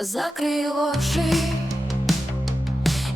Закрий очі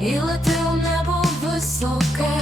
і лети в небо високе,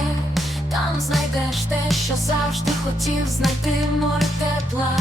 там знайдеш те, що завжди хотів, знайти море тепла,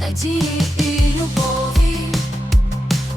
надії і любові,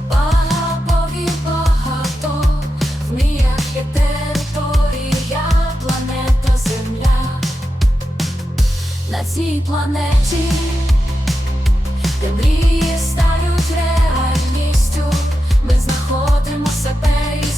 Багабові багато, в міях є територія, планета Земля, на цій планеті, де мріє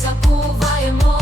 забуваємо.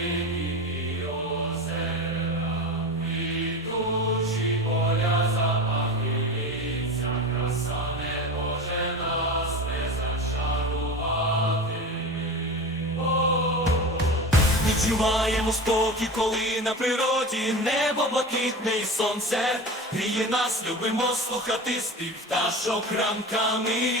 роті, коли на природі небо блакитне і сонце, гріє нас, любимо слухати спів пташок рамками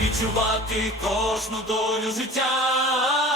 відчувати кожну долю життя.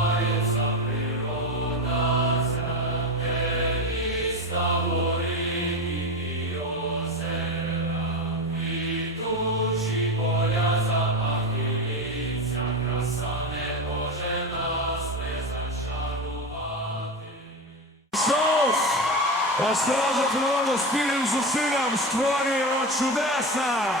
зусиллям створюємо чудеса.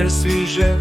Повітря свіже,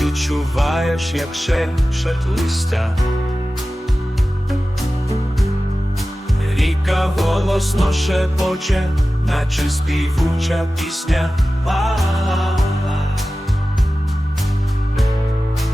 відчуваєш, як шепшет листя. Ріка голосно шепоче, наче співуча пісня.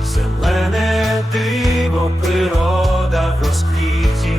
Зелене диво, природа в розквіті,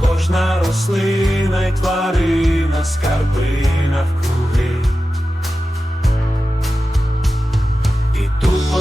кожна рослина й тварина, скарби навкруги.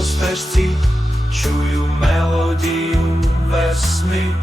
Стежці чую мелодію весни.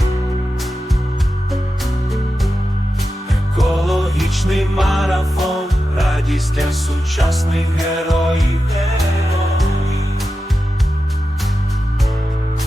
Екологічний марафон, радість для сучасних героїв.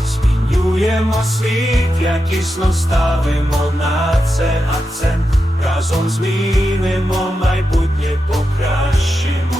Змінюємо світ, якісно ставимо на це акцент. Разом змінимо майбутнє, покращимо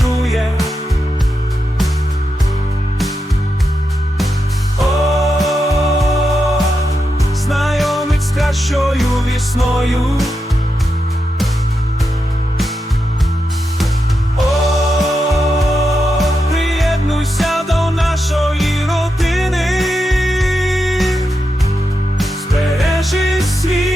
зближує. О, знайомить з кращою вісною.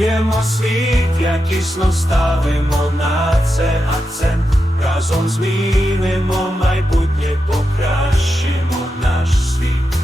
Мінюємо світ, якісно ставимо на це акцент. Разом змінимо майбутнє, покращимо наш світ.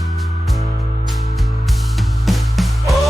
О,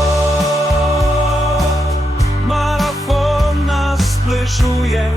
марафон нас зближує.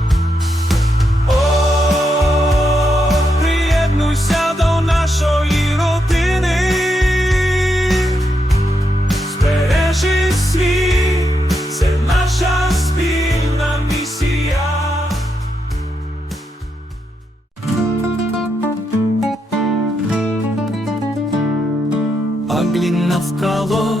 Навколо,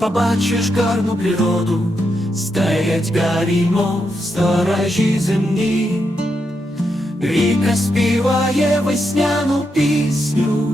побачиш гарну природу, стоять горі, мов сторожі земні. Ріка співає весняну пісню.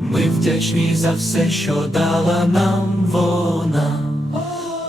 Ми вдячні за все, що дала нам вона.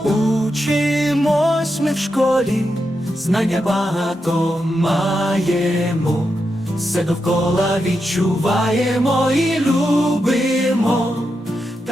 Учимось ми в школі, знання багато маємо, все довкола відчуваємо і любимо.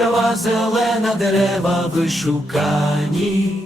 Трава зелена, дерева вишукані,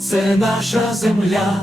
це наша земля,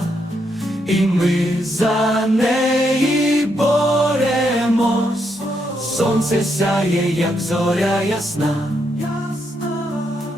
і ми за неї боремось. Сонце сяє, як зоря ясна.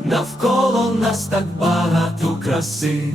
Навколо нас так багато краси.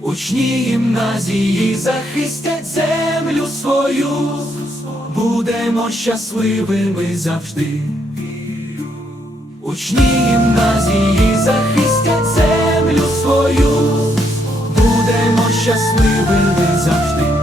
Учні гімназії захистять землю свою, будемо щасливими завжди. Учні гімназії захистять землю свою, будемо щасливими завжди.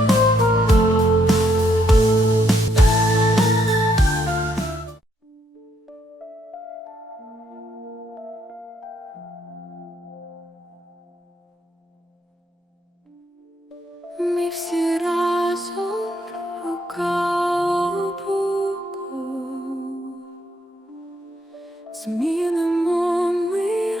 Змінимо ми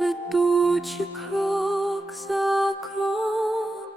ведучий крок за крок.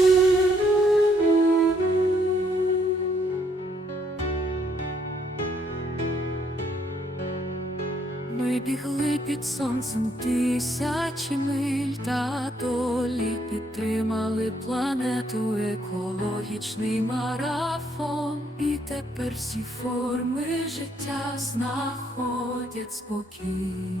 Василь та Толі підтримали планету екологічний марафон, і тепер всі форми життя знаходять спокій.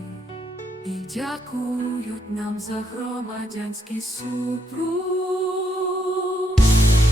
І дякують нам за громадянський супрут.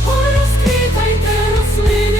Розквітайте рослини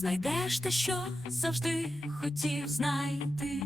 знайдеш те, що завжди хотів знайти.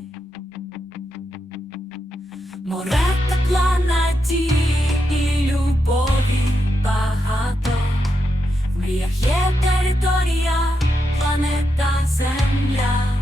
Море тепла надії і любові багато, в мріях є територія, планета Земля.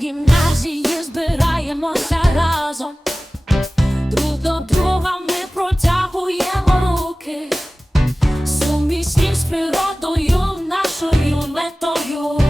Гімназії збираємося разом, друг до друга ми протягуємо руки, сумісні з природою, нашою метою,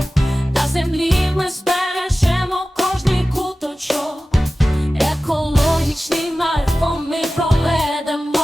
на землі ми збережемо кожний куточок, екологічний марафон ми проведемо.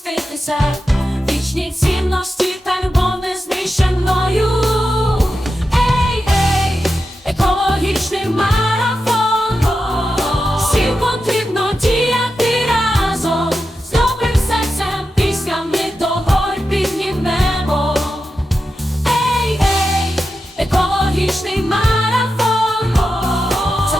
this inside.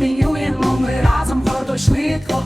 змінюємо ми разом гордо швидко.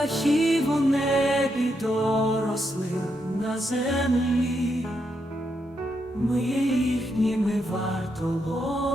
Птахів у небі до рослин на землі. Ми є їхніми вартоломами.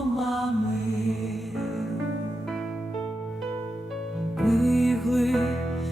Бігли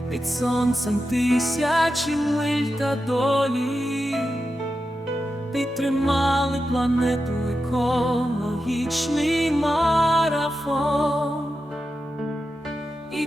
під сонцем тисячі миль та долі, підтримали планету екологічний марафон.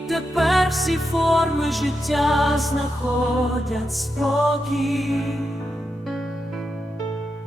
Тепер всі форми життя знаходять спокій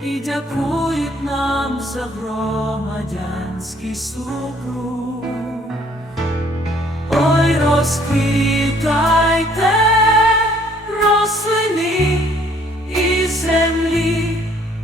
і дякують нам за громадянський супруг. Ой, розквітайте рослини і землі,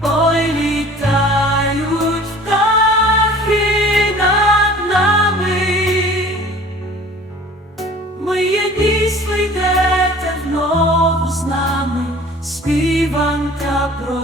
ой,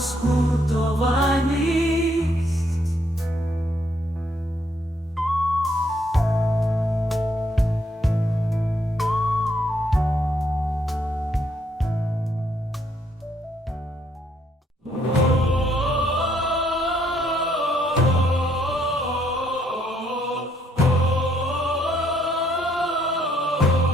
співанка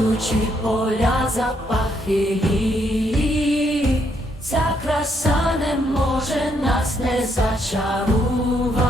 квітучі поля, запахи. Ця краса не може нас не зачарувати.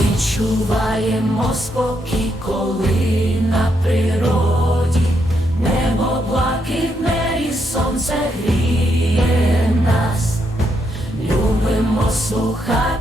Відчуваємо спокій, коли на природі небо блакитне і сонце гріє нас. Любимо слухати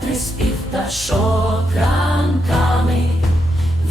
пташок ранками,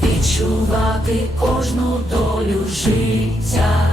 відчувати кожну долю життя.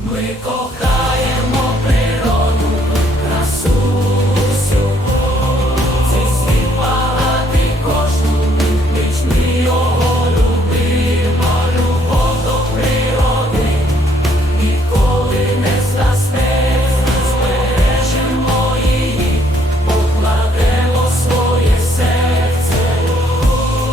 Ми кохаємо.